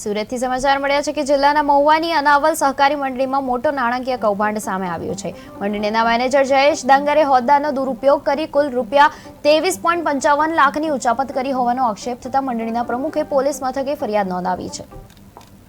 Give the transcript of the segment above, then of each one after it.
સુરતથી સમાચાર મળ્યા છે કે જિલ્લાના મહુવાની અનાવલ સહકારી મંડળીમાં મોટો નાણાકીય કૌભાંડ સામે આવ્યો છે. મંડળીના મેનેજર જયેશ ડાંગરે હોદ્દાનો દુરુપયોગ કરી કુલ રૂપિયા ત્રેવીસ પોઈન્ટ પંચાવન લાખની ઉચાપત કરી હોવાનો આક્ષેપ થતા મંડળીના પ્રમુખે પોલીસ મથકે ફરિયાદ નોંધાવી છે.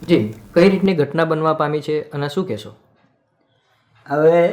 જી કઈ રીતની ઘટના બનવા પામી છે અને શું કહેશો? હવે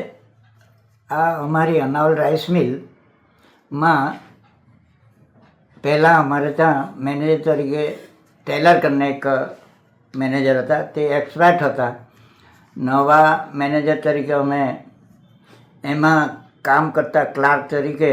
આ અમારી અનાવલ રાઈસ મિલમાં પહેલાં અમારે ત્યાં મેનેજર તરીકે ટેલર કરીને એક મેનેજર હતા, તે એક્સપર્ટ હતા. નવા મેનેજર તરીકે અમે એમાં કામ કરતા ક્લાર્ક તરીકે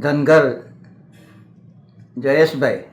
ધનગર જયેશભાઈ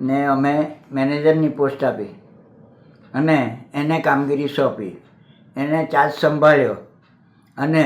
ને અમે મેનેજરની પોસ્ટ આપી અને એને કામગીરી સોંપી. એને ચાર્જ સંભાળ્યો અને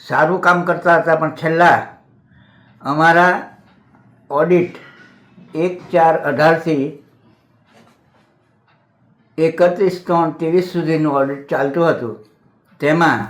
સારું કામ કરતા હતા, પણ છેલ્લા અમારા ઓડિટ એક ચાર અઢારથી એકત્રીસ ત્રણ ત્રેવીસ સુધીનું ઓડિટ ચાલતું હતું. તેમાં